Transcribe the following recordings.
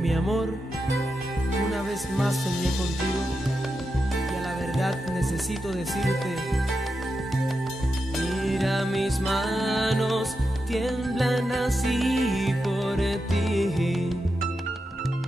Mi amor, una vez más soñé contigo y a la verdad necesito decirte, mira mis manos tiemblan así por ti,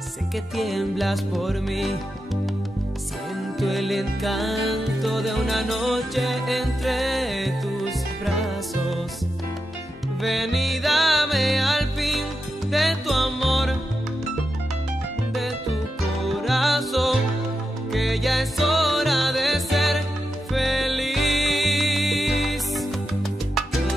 sé que tiemblas por mí. Siento el encanto de una noche entre tú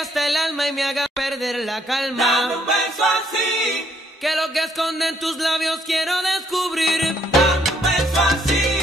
hasta el alma y me haga perder la calma. Dame un beso así. Que lo que esconden tus labios quiero descubrir. Dame un beso así.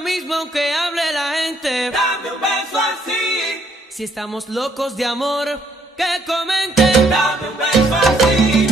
mismo aunque hable la gente. Dame un beso así. Si estamos locos de amor, que comenten. Dame un beso así.